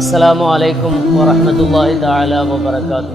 അസ്സാം വലൈക്കും വറഹമത്തല്ലാഹി താല വബർക്കാത്തു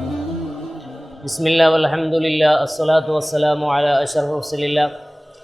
ബിസ്മില്ല വലഹമുല്ല അസ്സലാത്തു വസ്സലാമു അലാ അല അഷറഫ് ഹുസലില്ല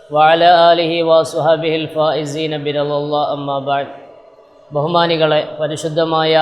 ആലിഹി അലിഹി വാസുഹാബിഹിൽ ഫൈസീൻ അമ്മാ ബാഅദ്. ബഹുമാനികളെ പരിശുദ്ധമായ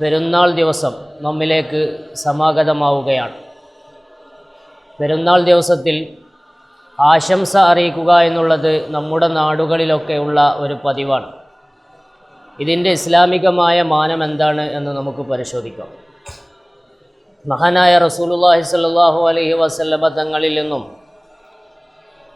പെരുന്നാൾ ദിവസം നമ്മിലേക്ക് സമാഗതമാവുകയാണ്. പെരുന്നാൾ ദിവസത്തിൽ ആശംസ അറിയിക്കുക എന്നുള്ളത് നമ്മുടെ നാടുകളിലൊക്കെ ഉള്ള ഒരു പതിവാണ്. ഇതിന്റെ ഇസ്ലാമികമായ മാനം എന്താണ് എന്ന് നമുക്ക് പരിശോധിക്കാം. മഹാനായ റസൂലുള്ളാഹി സ്വല്ലല്ലാഹു അലൈഹി വസല്ലമ തങ്ങളിൽ നിന്നും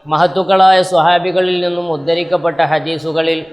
മഹത്തുക്കളായ സ്വഹാബികളിൽ നിന്നും ഉദ്ധരിക്കപ്പെട്ട ഹദീസുകളിൽ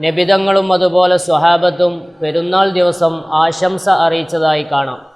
നബിതങ്ങളും അതുപോലെ സ്വഹാബത്തും പെരുന്നാൾ ദിവസം ആശംസ അറിയിച്ചതായി കാണാം.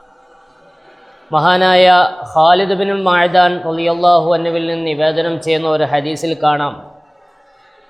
മഹാനായ ഖാലിദ് ബിൻ മാഴ്ദാൻ റളിയല്ലാഹു അന്നുവിൽ നിന്ന് നിവേദനം ചെയ്യുന്ന ഒരു ഹദീസിൽ കാണാം.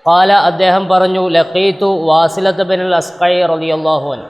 കാല അദ്ദേഹം പറഞ്ഞു ലഖീത്തു വാസിലത്ത് ബിൻ അസ്കൈ റളിയല്ലാഹു അൻ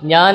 ഞാൻ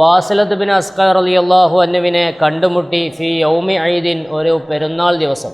വാസിലത്ത് ബിൻ അസ്കൈ റളിയല്ലാഹു അന്നുവിനെ കണ്ടുമുട്ടി ഫി യൗമി ഐദിൻ ഒരു പെരുന്നാൾ ദിവസം.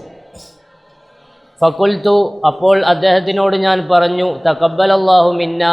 ഫക്കുൽത്തു അപ്പോൾ അദ്ദേഹത്തിനോട് ഞാൻ പറഞ്ഞു തക്കബലല്ലാഹു മിന്ന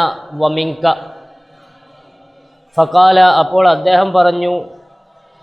വമിങ്ക ഫക്കാല അപ്പോൾ അദ്ദേഹം പറഞ്ഞു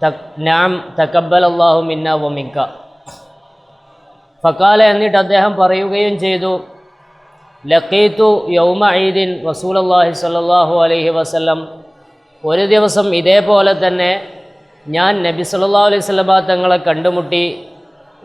തക് തക്കബൽ അള്ളാഹു മിന്ന വമിക്ക ഫക്കാല എന്നിട്ട് അദ്ദേഹം പറയുകയും ചെയ്തു ലക്കീത്തു യൗമ ഈദിൻ അള്ളാഹി സല്ലാഹു അലൈഹി വസല്ലം. ഒരു ദിവസം ഇതേപോലെ തന്നെ ഞാൻ നബി സല്ലാ അലൈഹി വസല്ലമ തങ്ങളെ കണ്ടുമുട്ടി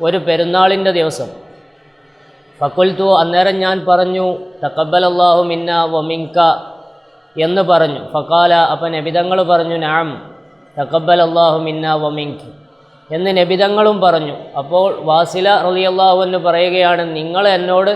ഒരു പെരുന്നാളിന്റെ ദിവസം. ഫക്കുൽത്തു അന്നേരം ഞാൻ പറഞ്ഞു തക്കബൽ അള്ളാഹു മിന്ന വമിങ്ക എന്ന് പറഞ്ഞു. ഫക്കാല അപ്പം നബിതങ്ങൾ പറഞ്ഞു നാം തക്കബലല്ലാഹു മിന്ന വമിങ്ക് എന്ന് നബിതങ്ങളും പറഞ്ഞു. അപ്പോൾ വാസില റലി അള്ളാഹു എന്ന് പറയുകയാണ് നിങ്ങൾ എന്നോട്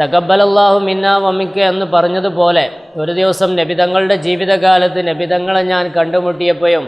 തകബലല്ലാഹു മിന്ന വമിക്ക എന്ന് പറഞ്ഞതുപോലെ ഒരു ദിവസം നബിതങ്ങളുടെ ജീവിതകാലത്ത് നബിതങ്ങളെ ഞാൻ കണ്ടുമുട്ടിയപ്പോഴും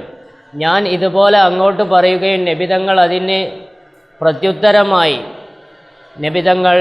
ഞാൻ ഇതുപോലെ അങ്ങോട്ട് പറയുകയും നബിതങ്ങൾ അതിന് പ്രത്യുത്തരമായി നബിതങ്ങൾ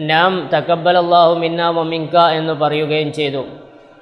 നാം തക്കബൽ അള്ളാഹു മിന്ന വമിങ്ക എന്ന് പറയുകയും ചെയ്തു.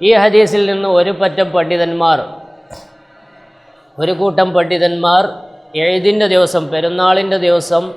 ഈ ഹദീസിൽ നിന്ന് ഒരു പറ്റം പണ്ഡിതന്മാർ ഒരു കൂട്ടം പണ്ഡിതന്മാർ എഴുതിന്റെ ദിവസം പെരുന്നാളിന്റെ ദിവസം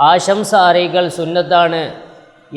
ആശംസ അറിയിക്കൽ സുന്നത്താണ്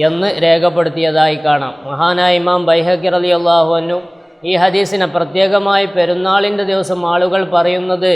എന്ന് രേഖപ്പെടുത്തിയതായി കാണാം. മഹാനായ ഇമാം ബൈഹക്കിർ അലി അള്ളാഹുവിനു ഈ ഹദീസിനെ പ്രത്യേകമായി പെരുന്നാളിന്റെ ദിവസം ആളുകൾ പറയുന്നത്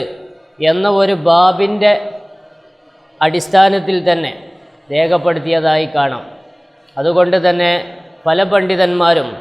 എന്ന ഒരു ബാബിന്റെ അടിസ്ഥാനത്തിൽ തന്നെ രേഖപ്പെടുത്തിയതായി കാണാം. അതുകൊണ്ട് തന്നെ പല പണ്ഡിതന്മാരും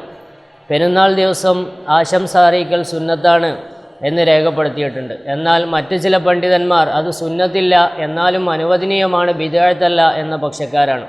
പെരുന്നാൾ ദിവസം ആശംസ അറിയിക്കൽ സുന്നത്താണ് എന്ന് രേഖപ്പെടുത്തിയിട്ടുണ്ട്. എന്നാൽ മറ്റു ചില പണ്ഡിതന്മാർ അത് സുന്നത്തില്ല എന്നാലും അനുവദനീയമാണ് ബിദാഴത്തല്ല എന്ന പക്ഷക്കാരാണ്.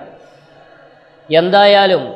എന്തായാലും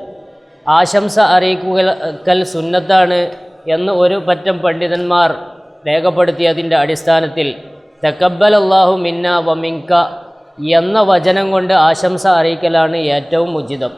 ആശംസ അറിയിക്കുകൽ സുന്നത്താണ് എന്ന് ഒരു പറ്റം പണ്ഡിതന്മാർ രേഖപ്പെടുത്തിയതിന്റെ അടിസ്ഥാനത്തിൽ തെക്കബൽ അള്ളാഹു മിന്ന വമിങ്ക എന്ന വചനം കൊണ്ട് ആശംസ അറിയിക്കലാണ് ഏറ്റവും ഉചിതം.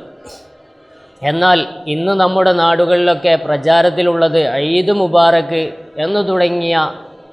എന്നാൽ ഇന്ന് നമ്മുടെ നാടുകളിലൊക്കെ പ്രചാരത്തിലുള്ളത് ഐദ് മുബാറക്ക് എന്ന് തുടങ്ങിയ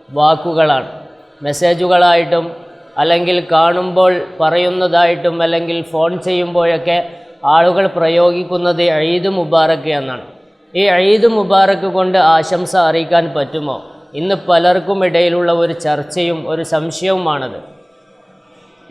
വാക്കുകളാണ്. മെസ്സേജുകളായിട്ടും അല്ലെങ്കിൽ കാണുമ്പോൾ പറയുന്നതായിട്ടും അല്ലെങ്കിൽ ഫോൺ ചെയ്യുമ്പോഴൊക്കെ ആളുകൾ പ്രയോഗിക്കുന്നത് ഈദ് മുബാറക്ക് എന്നാണ്. ഈ ഈദ് മുബാറക്ക് കൊണ്ട് ആശംസ അറിയിക്കാൻ പറ്റുമോ? ഇന്ന് പലർക്കും ഇടയിലുള്ള ഒരു ചർച്ചയും ഒരു സംശയവുമാണത്.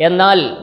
എന്നാൽ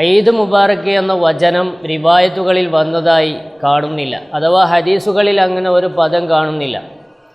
ഈദ് മുബാറക്ക് എന്ന വചനം റിവായത്തുകളിൽ വന്നതായി കാണുന്നില്ല. അഥവാ ഹദീസുകളിൽ അങ്ങനെ ഒരു പദം കാണുന്നില്ല.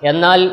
എന്നാൽ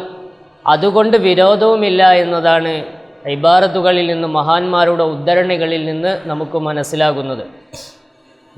അതുകൊണ്ട് വിരോധവുമില്ല എന്നതാണ് ഇബാറത്തുകളിൽ നിന്ന് മഹാന്മാരുടെ ഉദ്ധരണികളിൽ നിന്ന് നമുക്ക് മനസ്സിലാകുന്നത്.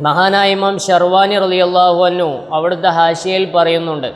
മഹാനായ ഇമാം ഷർവാനി റളിയല്ലാഹു അന്നു അവിടുത്തെ ഹാഷിയയിൽ പറയുന്നുണ്ട്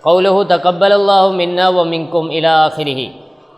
കൗലഹു തക്കബലല്ലാഹു മിന്ന വമിൻകും ഇലാ ആഖിരിഹി.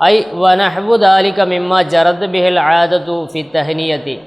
ഐ വനഹബു ദാലിക മിമ്മ ജറദ് ബിഹിൽ ആദതു ഫി തഹനിയത്തി.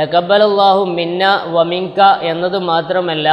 തക്കബലല്ലാഹു മിന്ന വമിങ്ക എന്നത് മാത്രമല്ല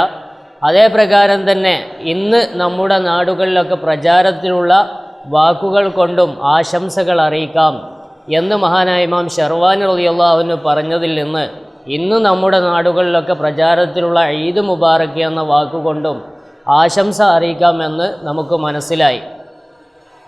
അതേ പ്രകാരം തന്നെ ഇന്ന് നമ്മുടെ നാടുകളിലൊക്കെ പ്രചാരത്തിലുള്ള വാക്കുകൾ കൊണ്ടും ആശംസകൾ അറിയിക്കാം എന്ന് മഹാനായ ഇമാം ഷർവാൻ റളിയല്ലാഹുവിന് പറഞ്ഞതിൽ നിന്ന് ഇന്ന് നമ്മുടെ നാടുകളിലൊക്കെ പ്രചാരത്തിലുള്ള ഈദ് മുബാറക്ക് എന്ന വാക്കുകൊണ്ടും ആശംസ അറിയിക്കാമെന്ന് നമുക്ക് മനസ്സിലായി.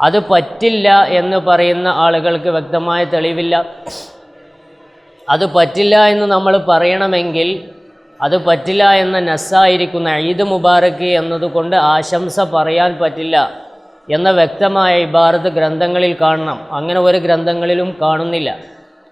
അത് പറ്റില്ല എന്ന് പറയുന്ന ആളുകൾക്ക് വ്യക്തമായ തെളിവില്ല. അത് പറ്റില്ല എന്ന് നമ്മൾ പറയണമെങ്കിൽ അത് പറ്റില്ല എന്ന നസ്സായിരിക്കുന്ന ഈദ് മുബാറക്ക് എന്നതുകൊണ്ട് ആശംസ പറയാൻ പറ്റില്ല. എന്ന വ്യക്തമായ ഇബാറത്ത് ഗ്രന്ഥങ്ങളിൽ കാണണം. അങ്ങനെ ഒരു ഗ്രന്ഥങ്ങളിലും കാണുന്നില്ല.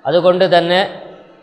അതുകൊണ്ട് തന്നെ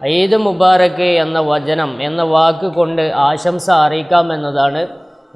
ഈദ് മുബാറക്ക് എന്ന വചനം എന്ന വാക്ക് കൊണ്ട് ആശംസ അറിയിക്കാമെന്നതാണ്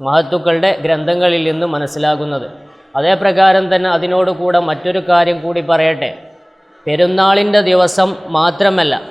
മഹത്തുക്കളുടെ ഗ്രന്ഥങ്ങളിൽ നിന്ന് മനസ്സിലാകുന്നത്. അതേപ്രകാരം തന്നെ അതിനോട് കൂടെ മറ്റൊരു കാര്യം കൂടി പറയട്ടെ. പെരുന്നാളിന്റെ ദിവസം മാത്രമല്ല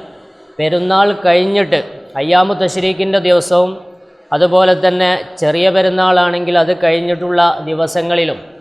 പെരുന്നാൾ കഴിഞ്ഞിട്ട് അയ്യാമു തശ്രീഖിന്റെ ദിവസവും അതുപോലെ തന്നെ ചെറിയ പെരുന്നാളാണെങ്കിൽ അത് കഴിഞ്ഞിട്ടുള്ള ദിവസങ്ങളിലും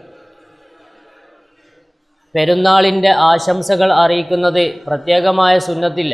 പെരുന്നാളിന്റെ ആശംസകൾ അറിയിക്കുന്നത് പ്രത്യേകമായ സുന്നത്തില്ല.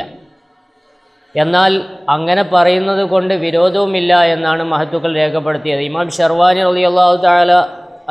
എന്നാൽ അങ്ങനെ പറയുന്നത് കൊണ്ട് വിരോധവുമില്ല എന്നാണ് മഹത്തുക്കൾ രേഖപ്പെടുത്തിയത്. ഇമാം ഷർവാനി അലി അള്ളാഹു താല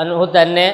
അനുഹു തന്നെ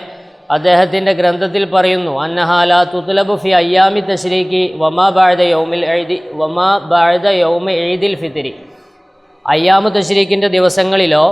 അദ്ദേഹത്തിന്റെ ഗ്രന്ഥത്തിൽ പറയുന്നു അന്നഹാല തുത്ലബു ഫി അയ്യാമി തശ്രീഖി വമാ ബാഴ്ദ യൗമിൽ എഴുതി വമാ ബാഴ്ദ യൗമ എഴുതിൽ ഫിത്തിരി അയ്യാമു തശ്രീഖിന്റെ ദിവസങ്ങളിലോ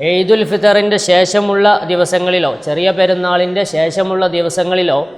എയ്ദുൽ ഫിത്തറിന്റെ ശേഷമുള്ള ദിവസങ്ങളിലോ ചെറിയ പെരുന്നാളിന്റെ ശേഷമുള്ള ദിവസങ്ങളിലോ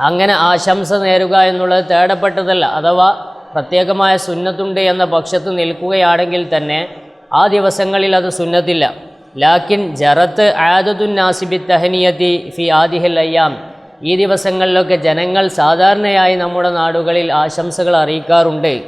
അങ്ങനെ ആശംസ നേരുക എന്നുള്ളത് തേടപ്പെട്ടതല്ല. അഥവാ പ്രത്യേകമായ സുന്നത്തുണ്ട് എന്ന പക്ഷത്ത് നിൽക്കുകയാണെങ്കിൽ തന്നെ ആ ദിവസങ്ങളിൽ അത് സുന്നത്തില്ല. ലാക്കിൻ ജറത്ത് ആദതുൻ നാസിബി തഹനിയത്തി ഫി ആദിഹിൽ അയ്യാം. ഈ ദിവസങ്ങളിലൊക്കെ ജനങ്ങൾ സാധാരണയായി നമ്മുടെ നാടുകളിൽ ആശംസകൾ അറിയിക്കാറുണ്ട്.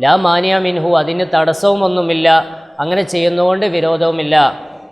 ലാ മാനിയ മിൻഹു അതിന് തടസ്സവും ഒന്നുമില്ല അങ്ങനെ ചെയ്യുന്നതുകൊണ്ട് വിരോധവുമില്ല.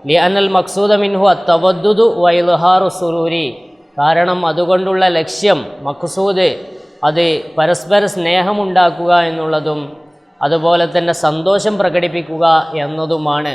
ലി അനൽ മക്സൂദ മിൻഹു അത്തവദ്ദുദു വൈൽഹാറു സുറൂരി. കാരണം അതുകൊണ്ടുള്ള ലക്ഷ്യം മക്സൂദ് അത് പരസ്പര സ്നേഹമുണ്ടാക്കുക എന്നുള്ളതും അതുപോലെ തന്നെ സന്തോഷം പ്രകടിപ്പിക്കുക എന്നതുമാണ്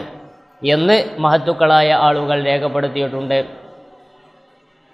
എന്ന് മഹത്തുക്കളായ ആളുകൾ രേഖപ്പെടുത്തിയിട്ടുണ്ട്.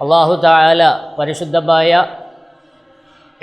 അള്ളാഹു താല പരിശുദ്ധമായ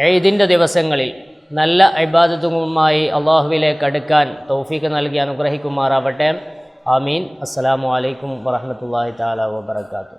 ഏതിന്റെ ദിവസങ്ങളിൽ നല്ല അബാദത്തുമായി അള്ളാഹുവിലേക്ക് അടുക്കാൻ തൗഫീക്ക് നൽകി അനുഗ്രഹിക്കുമാറാവട്ടെ. ആമീൻ. അസ്സലാമു അലൈക്കും വറഹമത്തല്ലാഹി താല വബർക്കാത്തു